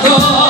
Oh,